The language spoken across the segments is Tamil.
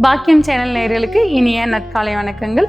பாக்கியம் சேனல் நேயர்களுக்கு இனிய நற்காலை வணக்கங்கள்.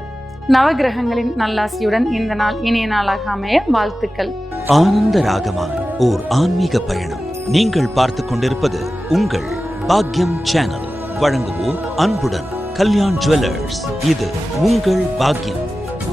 நவகிரகங்களின் நல்லாசியுடன் இந்த நாள் இனிய நாளாக அமைய வாழ்த்துக்கள். ஆனந்த ராகமாய் ஓர் ஆன்மீக பயணம். நீங்கள் பார்த்து கொண்டிருப்பது உங்கள் பாக்யம் சேனல். வழங்குவோர் அன்புடன் கல்யாண் ஜுவல்லர்ஸ். இது உங்கள் பாக்யம்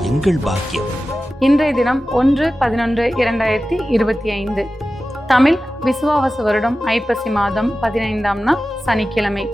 எங்கள் பாக்கியம். இன்றைய தினம் ஒன்று பதினொன்று இரண்டாயிரத்தி இருபத்தி ஐந்து. தமிழ் விசுவாவச வருடம் ஐப்பசி மாதம் பதினைந்தாம் நாள் சனிக்கிழமை.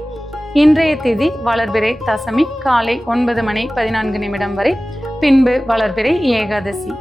இன்றைய திதி வளர்பிறை தசமி காலை ஒன்பது மணி பதினான்கு நிமிடம் வரை பின்பு வளர்பிறை ஏகாதசி.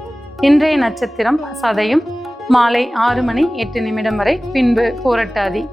இன்றைய நட்சத்திரம் சதயம் மாலை ஆறு மணி எட்டு நிமிடம் வரை பின்பு போரட்டாதி.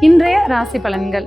இன்றைய ராசி பலன்கள்.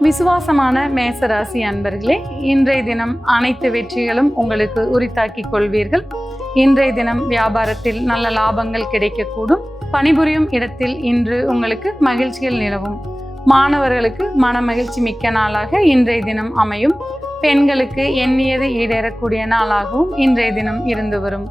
விசுவாசமான மேச ராசி அன்பர்களே இன்றைய தினம் அனைத்து வெற்றிகளும் உங்களுக்கு உரித்தாக்கிக் கொள்வீர்கள். இன்றைய தினம் வியாபாரத்தில் நல்ல லாபங்கள் கிடைக்கக்கூடும். பணிபுரியும் இடத்தில் இன்று உங்களுக்கு மகிழ்ச்சிகள் நிலவும். மாணவர்களுக்கு மன மகிழ்ச்சி மிக்க நாளாக இன்றைய தினம் அமையும். பெண்களுக்கு எண்ணியது ஈடேறக்கூடிய நாளாகவும் இன்றைய தினம் இருந்து வரும்.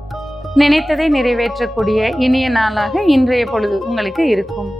நினைத்ததை நிறைவேற்றக்கூடிய இனிய நாளாக இன்றைய பொழுது உங்களுக்கு இருக்கும்.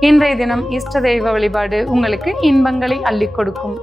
இன்றைய தினம் இஷ்ட தெய்வ வழிபாடு உங்களுக்கு இன்பங்களை அள்ளிக் கொடுக்கும்.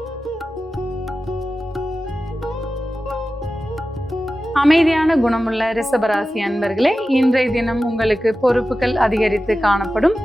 அமைதியான குணமுள்ள ரிஷபராசி அன்பர்களே இன்றைய தினம் உங்களுக்கு பொறுப்புகள் அதிகரித்து காணப்படும்.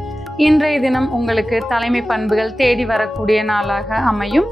இன்றைய தினம் உங்களுக்கு தலைமை பண்புகள் தேடி வரக்கூடிய நாளாக அமையும்.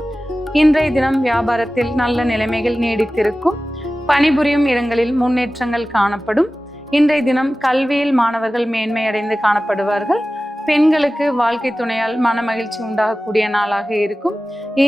இன்றைய தினம் வியாபாரத்தில் நல்ல நிலைமைகள் நீடித்திருக்கும். பணிபுரியும் இடங்களில் முன்னேற்றங்கள் காணப்படும். இன்றைய தினம் கல்வியில் மாணவர்கள் மேன்மையடைந்து காணப்படுவார்கள். பெண்களுக்கு வாழ்க்கை துணையால் மன மகிழ்ச்சி உண்டாகக்கூடிய நாளாக இருக்கும்.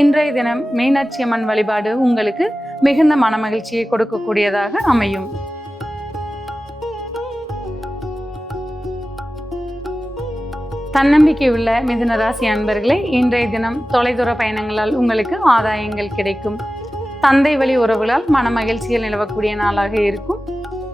இன்றைய தினம் மீனாட்சி அம்மன் வழிபாடு உங்களுக்கு மிகுந்த மன மகிழ்ச்சியை கொடுக்கக்கூடியதாக அமையும். தன்னம்பிக்கை உள்ள மிதுன ராசி அன்பர்களே இன்றைய தினம் தொலைதூர பயணங்களால் உங்களுக்கு ஆதாயங்கள் கிடைக்கும். தந்தை வழி உறவுகளால் மன நிலவக்கூடிய நாளாக இருக்கும்.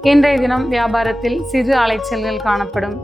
இன்றைய தினம் வியாபாரத்தில் சிறு அலைச்சல்கள் காணப்படும்.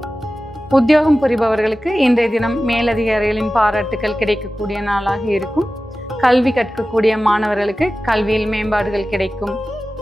உத்தியோகம் புரிபவர்களுக்கு இன்றைய தினம் மேலதிகாரிகளின் பாராட்டுகள் கிடைக்கக்கூடிய நாளாக இருக்கும். கல்வி கற்கக்கூடிய மாணவர்களுக்கு கல்வியில் மேம்பாடுகள் கிடைக்கும்.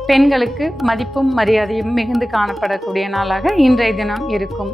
பெண்களுக்கு மதிப்பும் மரியாதையும் மிகுந்து காணப்படக்கூடிய நாளாக இன்றைய தினம் இருக்கும்.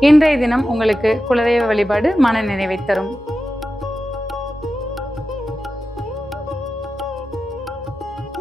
இன்றைய தினம் உங்களுக்கு குலதெய்வ வழிபாடு மன நிறைவை தரும்.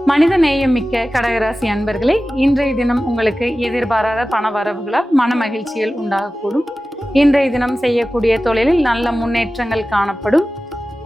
மனித நேயம் மிக்க கடகராசி அன்பர்களே இன்றைய தினம் உங்களுக்கு எதிர்பாராத பண வரவுகளால் மன மகிழ்ச்சிகள் உண்டாகக்கூடும். இன்றைய தினம் செய்யக்கூடிய தொழிலில் நல்ல முன்னேற்றங்கள் காணப்படும்.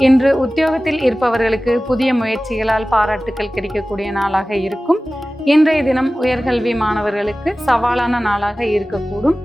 இன்று உத்தியோகத்தில் இருப்பவர்களுக்கு புதிய முயற்சிகளால் பாராட்டுக்கள் கிடைக்கக்கூடிய நாளாக இருக்கும். இன்றைய தினம் உயர்கல்வி மாணவர்களுக்கு சவாலான நாளாக இருக்கக்கூடும்.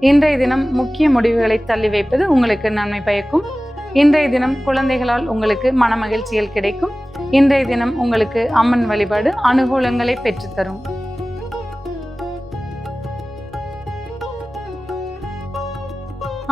இன்றைய தினம் முக்கிய முடிவுகளை தள்ளி வைப்பது உங்களுக்கு நன்மை பயக்கும். இன்றைய தினம் குழந்தைகளால் உங்களுக்கு மன மகிழ்ச்சிகள் கிடைக்கும். இன்றைய தினம் உங்களுக்கு அம்மன் வழிபாடு அனுகூலங்களை பெற்றுத்தரும்.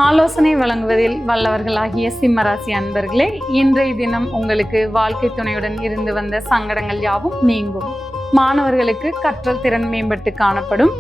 ஆலோசனை வழங்குவதில் வல்லவர்களாகிய சிம்மராசி அன்பர்களே இன்றைய தினம் உங்களுக்கு வாழ்க்கை துணையுடன் இருந்து வந்த சங்கடங்கள் யாவும் நீங்கும். மாணவர்களுக்கு கற்றல் திறன் மேம்பட்டு காணப்படும்.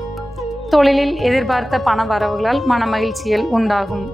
தொழிலில் எதிர்பார்த்த பண வரவுகளால் மன உண்டாகும்.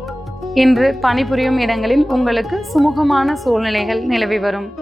இன்று பணிபுரியும் இடங்களில் உங்களுக்கு சுமூகமான சூழ்நிலைகள் நிலவி வரும்.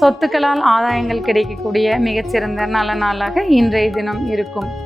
சொத்துக்களால் ஆதாயங்கள் கிடைக்கக்கூடிய மிகச்சிறந்த நல்ல நாளாக இன்றைய தினம் இருக்கும்.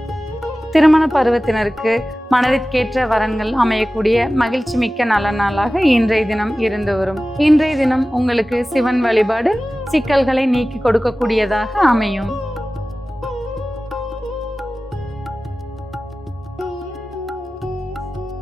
திருமண பருவத்தினருக்கு மனதிற்கேற்ற வரன்கள் அமையக்கூடிய மகிழ்ச்சி மிக்க நல்ல நாளாக இன்றைய தினம் இருந்து வரும். இன்றைய தினம் உங்களுக்கு சிவன் வழிபாடு சிக்கல்களை நீக்கி கொடுக்கக்கூடியதாக அமையும்.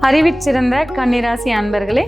அறிவிச்சிறந்த கன்னிராசி அன்பர்களே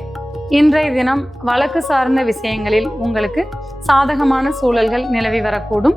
இன்றைய தினம் வழக்கு சார்ந்த விஷயங்களில் உங்களுக்கு சாதகமான சூழல்கள் நிலவி வரக்கூடும்.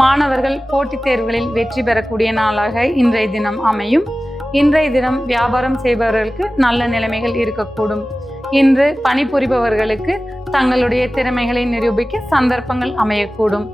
மாணவர்கள் போட்டித் தேர்வுகளில் வெற்றி பெறக்கூடிய நாளாக இன்றைய தினம் அமையும். இன்றைய தினம் வியாபாரம் செய்பவர்களுக்கு நல்ல நிலைமைகள் இருக்கக்கூடும். இன்று பணிபுரிபவர்களுக்கு தங்களுடைய திறமைகளை நிரூபிக்க சந்தர்ப்பங்கள் அமையக்கூடும்.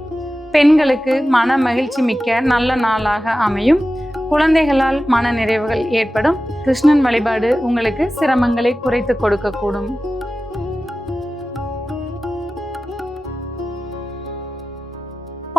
பெண்களுக்கு மன மகிழ்ச்சி மிக்க நல்ல நாளாக அமையும். குழந்தைகளால் மன நிறைவுகள் ஏற்படும். கிருஷ்ணன் வழிபாடு உங்களுக்கு சிரமங்களை குறைத்து கொடுக்கக்கூடும்.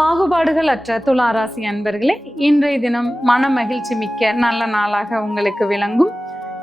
பாகுபாடுகள் அற்ற துளாராசி அன்பர்களே இன்றைய தினம் மன மகிழ்ச்சி மிக்க நல்ல நாளாக உங்களுக்கு விளங்கும்.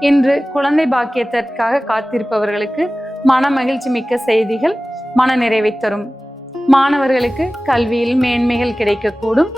இன்று குழந்தை பாக்கியத்திற்காக காத்திருப்பவர்களுக்கு மன மகிழ்ச்சி மிக்க செய்திகள் மன நிறைவை தரும். மாணவர்களுக்கு கல்வியில் மேன்மைகள் கிடைக்கக்கூடும்.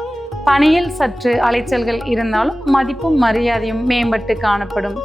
பணியில் சற்று அலைச்சல்கள் இருந்தாலும் மதிப்பும் மரியாதையும் மேம்பட்டு காணப்படும்.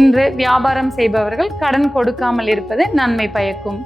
இன்று வியாபாரம் செய்பவர்கள் கடன் கொடுக்காமல் இருப்பது நன்மை பயக்கும்.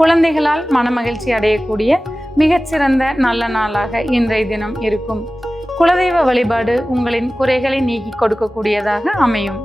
குழந்தைகளால் மனமகிழ்ச்சி அடையக்கூடிய மிகச்சிறந்த நல்ல நாளாக இன்றைய தினம் இருக்கும். குலதெய்வ வழிபாடு உங்களின் குறைகளை நீக்கி கொடுக்கக்கூடியதாக அமையும்.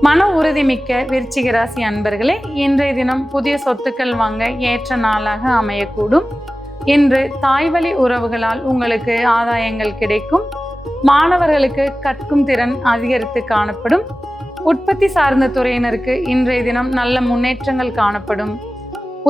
மன உறுதிமிக்க விருச்சிக ராசி அன்பர்களே இன்றைய தினம் புதிய சொத்துக்கள் வாங்க ஏற்ற நாளாக அமையக்கூடும். இன்று தாய்வழி உறவுகளால் உங்களுக்கு ஆதாயங்கள் கிடைக்கும். மாணவர்களுக்கு கற்கும் திறன் அதிகரித்து காணப்படும். உற்பத்தி சார்ந்த துறையினருக்கு இன்றைய தினம் நல்ல முன்னேற்றங்கள் காணப்படும்.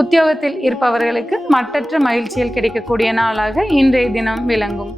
உத்தியோகத்தில் இருப்பவர்களுக்கு மட்டற்ற மகிழ்ச்சியில் கிடைக்கக்கூடிய நாளாக இன்றைய தினம் விளங்கும்.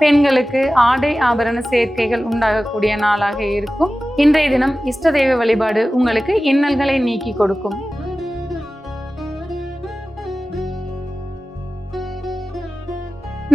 பெண்களுக்கு ஆடை ஆபரண சேர்க்கைகள் உண்டாகக்கூடிய நாளாக இருக்கும். இன்றைய தினம் இஷ்ட தெய்வ வழிபாடு உங்களுக்கு இன்னல்களை நீக்கி கொடுக்கும்.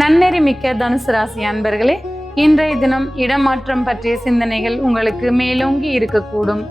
நன்னெறி மிக்க தனுசு ராசி அன்பர்களே இன்றைய தினம் இடமாற்றம் பற்றிய சிந்தனைகள் உங்களுக்கு மேலோங்கி இருக்கக்கூடும்.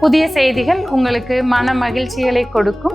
புதிய செய்திகள் உங்களுக்கு மன மகிழ்ச்சிகளை கொடுக்கும்.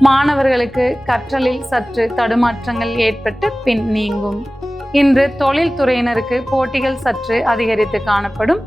மாணவர்களுக்கு கற்றலில் சற்று தடுமாற்றங்கள் ஏற்பட்டு பின் நீங்கும். இன்று தொழில்துறையினருக்கு போட்டிகள் சற்று அதிகரித்து காணப்படும்.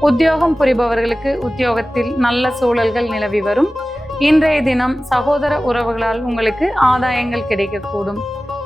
உத்தியோகம் புரிபவர்களுக்கு உத்தியோகத்தில் நல்ல சூழல்கள் நிலவி வரும். இன்றைய தினம் சகோதர உறவுகளால் உங்களுக்கு ஆதாயங்கள் கிடைக்கக்கூடும்.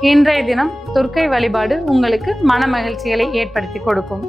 இன்றைய தினம் துர்க்கை வழிபாடு உங்களுக்கு மன மகிழ்ச்சிகளை ஏற்படுத்தி கொடுக்கும்.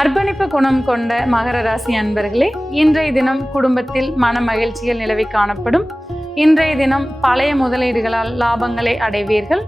அர்ப்பணிப்பு குணம் கொண்ட மகர ராசி அன்பர்களே இன்றைய தினம் குடும்பத்தில் மன மகிழ்ச்சிகள் நிலவி காணப்படும். இன்றைய தினம் பழைய முதலீடுகளால் லாபங்களை அடைவீர்கள்.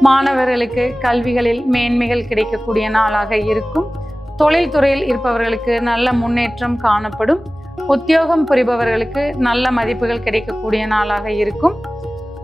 மாணவர்களுக்கு கல்விகளில் மேன்மைகள் கிடைக்கக்கூடிய நாளாக இருக்கும். தொழில்துறையில் இருப்பவர்களுக்கு நல்ல முன்னேற்றம் காணப்படும். உத்தியோகம் புரிபவர்களுக்கு நல்ல மதிப்புகள் கிடைக்கக்கூடிய நாளாக இருக்கும்.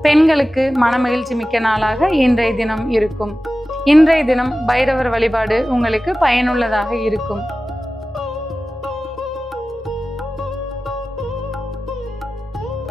பெண்களுக்கு மனமகிழ்ச்சி மிக்க நாளாக இன்றைய தினம் இருக்கும். இன்றைய தினம் பைரவர் வழிபாடு உங்களுக்கு பயனுள்ளதாக இருக்கும்.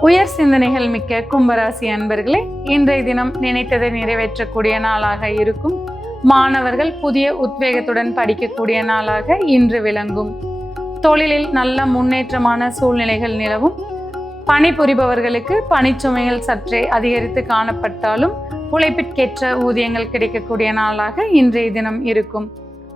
உயர் சிந்தனைகள் மிக்க கும்பராசி அன்பர்களே இன்றைய தினம் நினைத்ததை நிறைவேற்றக்கூடிய நாளாக இருக்கும். மாணவர்கள் புதிய உத்வேகத்துடன் படிக்கக்கூடிய நாளாக இன்று விளங்கும். தொழிலில் நல்ல முன்னேற்றமான சூழ்நிலைகள் நிலவும். பணிபுரிபவர்களுக்கு பணிச்சுமைகள் சற்றே அதிகரித்து காணப்பட்டாலும் உழைப்பிற்கேற்ற ஊதியங்கள் கிடைக்கக்கூடிய நாளாக இன்றைய தினம் இருக்கும்.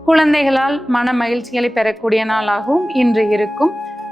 குழந்தைகளால் மன மகிழ்ச்சிகளை பெறக்கூடிய நாளாகவும் இன்று இருக்கும்.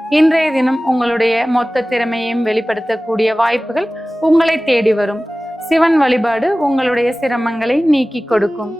இன்றைய தினம் உங்களுடைய மொத்த திறமையையும் வெளிப்படுத்தக்கூடிய வாய்ப்புகள் உங்களை தேடி வரும். சிவன் வழிபாடு உங்களுடைய சிரமங்களை நீக்கி கொடுக்கும்.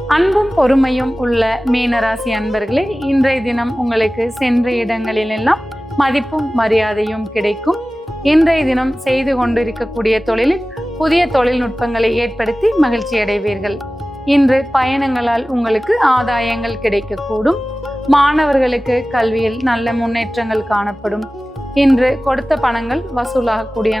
அன்பும் பொறுமையும் உள்ள மீனராசி அன்பர்களே இன்றைய தினம் உங்களுக்கு சென்ற இடங்களிலெல்லாம் மதிப்பும் மரியாதையும் கிடைக்கும். இன்றைய தினம் செய்து கொண்டிருக்கக்கூடிய தொழிலில் புதிய தொழில்நுட்பங்களை ஏற்படுத்தி மகிழ்ச்சி அடைவீர்கள். இன்று பயணங்களால் உங்களுக்கு ஆதாயங்கள் கிடைக்கக்கூடும். மாணவர்களுக்கு கல்வியில் நல்ல முன்னேற்றங்கள் காணப்படும். இன்று கொடுத்த பணங்கள் வசூலாகக்கூடிய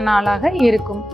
நாளாக இருக்கும்.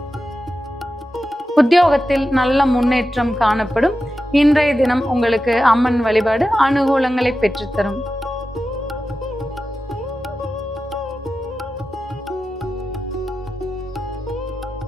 உத்தியோகத்தில் நல்ல முன்னேற்றம் காணப்படும். இன்றைய தினம் உங்களுக்கு அம்மன் வழிபாடு அனுகூலங்களை பெற்றுத்தரும்.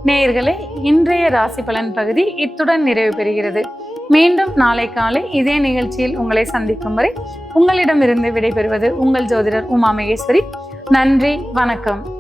நேயர்களே இன்றைய ராசி பலன் பகுதி இத்துடன் நிறைவு பெறுகிறது. மீண்டும் நாளை காலை இதே நிகழ்ச்சியில் உங்களை சந்திக்கும் வரை உங்களிடமிருந்து விடைபெறுவது உங்கள் ஜோதிடர் உமா மகேஸ்வரி நன்றி வணக்கம்.